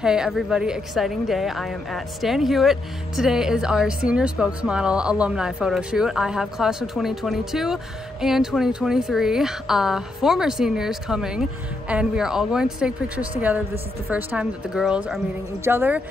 Hey everybody, exciting day. I am at Stan Hywet. Today is our senior spokesmodel alumni photo shoot. I have class of 2022 and 2023 uh, former seniors coming and we are all going to take pictures together. This is the first time that the girls are meeting each other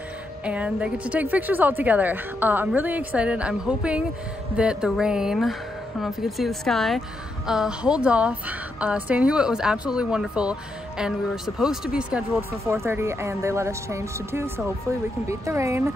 and they get to take pictures all together. Uh, I'm really excited. I'm hoping that the rain I don't know if you can see the sky, uh, holds off. Uh, Stan Hywet was absolutely wonderful and we were supposed to be scheduled for 4.30 and they let us change to 2 so hopefully we can beat the rain.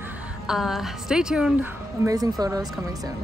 Uh, stay tuned, amazing photos coming soon.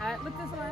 Alright, look this way.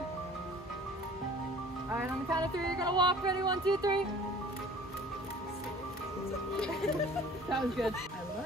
Alright, on the count of three, you're gonna walk. Ready? One, two, three. that was good. I like it,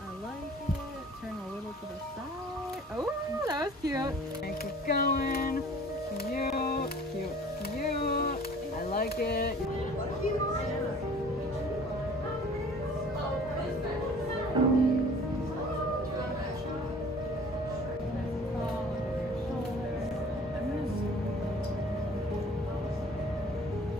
I like it. Turn a little to the side. That was cute. And keep going. Cute, cute, cute. I like it.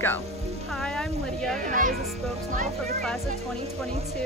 Go. Hi, I'm Lydia and I was a spokesmodel for the class of 2022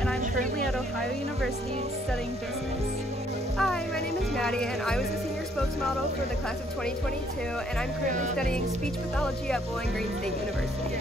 and I'm currently at Ohio University studying business. Hi, my name is Maddie and I was a senior spokesmodel for the class of 2022 and I'm currently studying speech pathology at Bowling Green State University.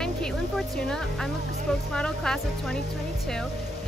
I'm Caitlin Fortuna. I'm a spokesmodel class of 2022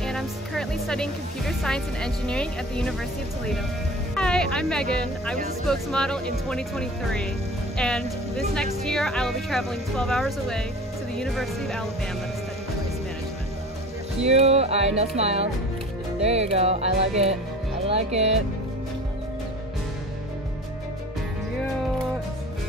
and I'm currently studying computer science and engineering at the University of Toledo. Hi, I'm Megan. I was a spokesmodel in 2023 and this next year I will be traveling 12 hours away to the University of Alabama to study business management. Cute. Alright, no smile. There you go. I like it. I like it.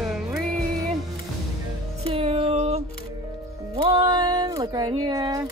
Three, two, one. Look right here.